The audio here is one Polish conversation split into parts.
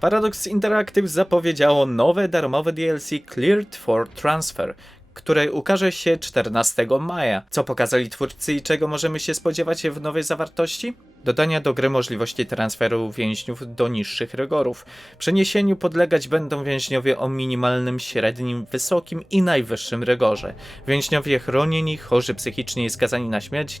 Paradox Interactive zapowiedziało nowe darmowe DLC Cleared for Transfer, które ukaże się 14 maja. Co pokazali twórcy i czego możemy się spodziewać w nowej zawartości? Dodania do gry możliwości transferu więźniów do niższych rygorów. Przeniesieniu podlegać będą więźniowie o minimalnym, średnim, wysokim i najwyższym rygorze. Więźniowie chronieni, chorzy psychicznie i skazani na śmierć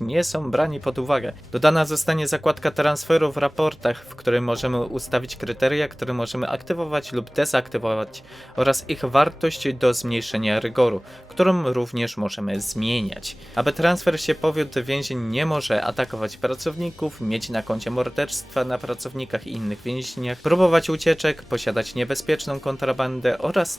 nie są brani pod uwagę. Dodana zostanie zakładka transferu w raportach, w którym możemy ustawić kryteria, które możemy aktywować lub dezaktywować oraz ich wartość do zmniejszenia rygoru, którą również możemy zmieniać. Aby transfer się powiódł, więzień nie może atakować pracowników, mieć na koncie morderstwa na pracownikach i innych więźniach, próbować ucieczek, posiadać niebezpieczną kontrabandę oraz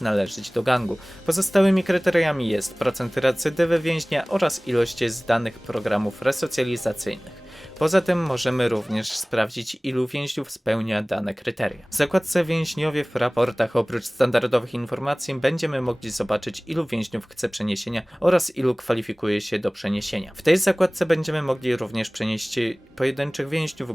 należeć do gangu. Pozostałymi kryteriami jest procent recydywy więźnia oraz ilość zdanych programów resocjalizacyjnych. Poza tym możemy również sprawdzić, ilu więźniów spełnia dane kryteria. W zakładce więźniowie w raportach oprócz standardowych informacji będziemy mogli zobaczyć, ilu więźniów chce przeniesienia oraz ilu kwalifikuje się do przeniesienia. W tej zakładce będziemy mogli również przenieść pojedynczych więźniów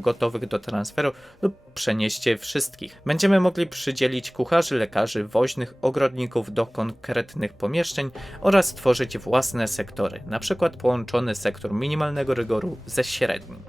gotowych do transferu lub przenieść wszystkich. Będziemy mogli przydzielić kucharzy, lekarzy, woźnych, ogrodników do konkretnych pomieszczeń oraz tworzyć własne sektory, np. połączony sektor minimalnego rygoru ze średnim.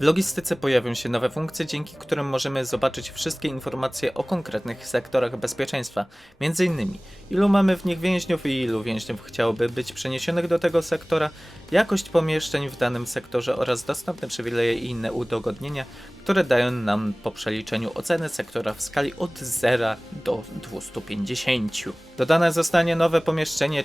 W logistyce pojawią się nowe funkcje, dzięki którym możemy zobaczyć wszystkie informacje o konkretnych sektorach bezpieczeństwa. Innymi, ilu mamy w nich więźniów i ilu więźniów chciałoby być przeniesionych do tego sektora, jakość pomieszczeń w danym sektorze oraz dostępne przywileje i inne udogodnienia, które dają nam po przeliczeniu oceny sektora w skali od 0 do 250. Dodane zostanie nowe pomieszczenie,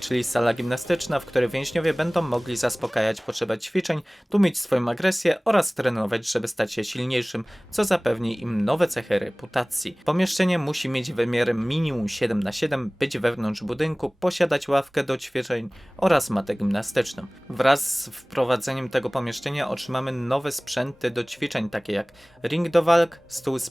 czyli sala gimnastyczna, w której więźniowie będą mogli zaspokajać potrzebę ćwiczeń, tłumić swoją agresję oraz trenować, żeby stać się silniejszym, co zapewni im nowe cechy reputacji. Pomieszczenie musi mieć wymiarem minimum 7 na 7 być wewnątrz budynku, posiadać ławkę do ćwiczeń oraz matę gimnastyczną. Wraz z wprowadzeniem tego pomieszczenia otrzymamy nowe sprzęty do ćwiczeń, takie jak ring do walk, stół z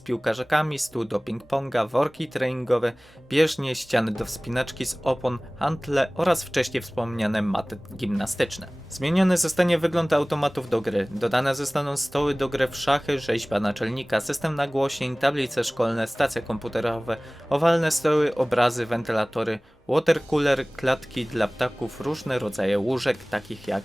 piłkarzakami, stół do ping-ponga, worki treningowe, bieżnie, ściany do wspinaczki z opon, hantle oraz wcześniej wspomniane maty gimnastyczne. Zmieniony zostanie wygląd automatów do gry. Dodane zostaną do gry w szachy, rzeźba naczelnika, system nagłośnień, tablice szkolne, stacje komputerowe, owalne stoły, obrazy, wentylatory, watercooler, klatki dla ptaków, różne rodzaje łóżek, takich jak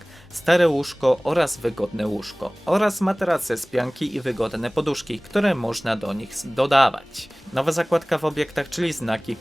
stare łóżko oraz wygodne łóżko, oraz materace z pianki i wygodne poduszki, które można do nich dodawać. Nowa zakładka w obiektach, czyli znaki.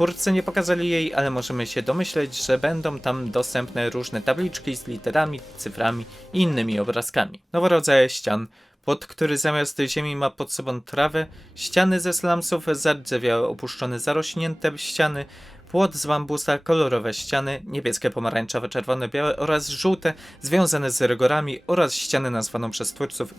Twórcy nie pokazali jej, ale możemy się domyśleć, że będą tam dostępne różne tabliczki z literami, cyframi i innymi obrazkami. Nowe rodzaje ścian, pod który zamiast ziemi ma pod sobą trawę, ściany ze slumsów, zardzewiałe, opuszczone, zarośnięte ściany, płot z bambusa, kolorowe ściany, niebieskie, pomarańczowe, czerwone, białe oraz żółte, związane z rygorami oraz ściany nazwaną przez twórców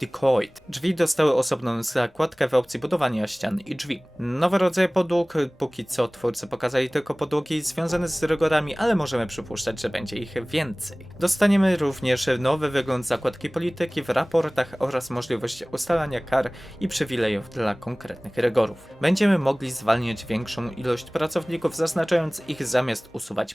Decoid. Drzwi dostały osobną zakładkę w opcji budowania ścian i drzwi. Nowe rodzaje podłóg, póki co twórcy pokazali tylko podłogi związane z rygorami, ale możemy przypuszczać, że będzie ich więcej. Dostaniemy również nowy wygląd zakładki polityki w raportach oraz możliwość ustalania kar i przywilejów dla konkretnych rygorów. Będziemy mogli zwalniać większą ilość pracowników, zaznaczając ich zamiast usuwać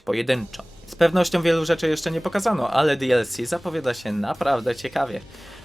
pojedynczo. Z pewnością wielu rzeczy jeszcze nie pokazano, ale DLC zapowiada się naprawdę ciekawie.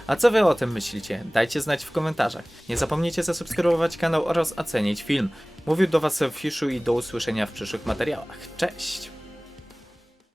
A co wy o tym myślicie? Dajcie znać w komentarzach. Nie zapomnijcie zasubskrybować kanał oraz ocenić film. Mówił do was Fiszu i do usłyszenia w przyszłych materiałach. Cześć!